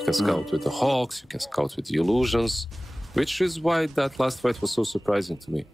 You can scout with the Hawks, you can scout with the Illusions, which is why that last fight was so surprising to me.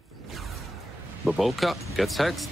Baboka gets hexed.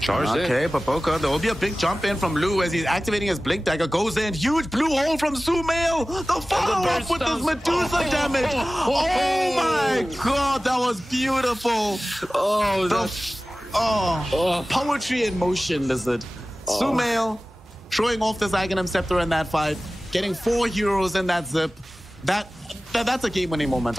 Charged Okay, in. but Boca, there will be a big jump in from Lou as he's activating his Blink Dagger. Goes in, huge blue hole from Sumail. The follow up with this. Medusa Oh, damage. oh, Oh, oh, my god, that was beautiful. Oh, The, that's... oh, Oh. poetry in motion, Lizard. Sumail showing off this Aghanim Scepter in that fight, getting four heroes in that zip. That, that that's a game-winning moment,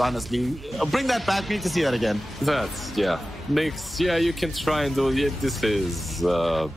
honestly. Bring that back. We need to see that again. That's, yeah. Makes, yeah, you can try and do, yeah, this is uh,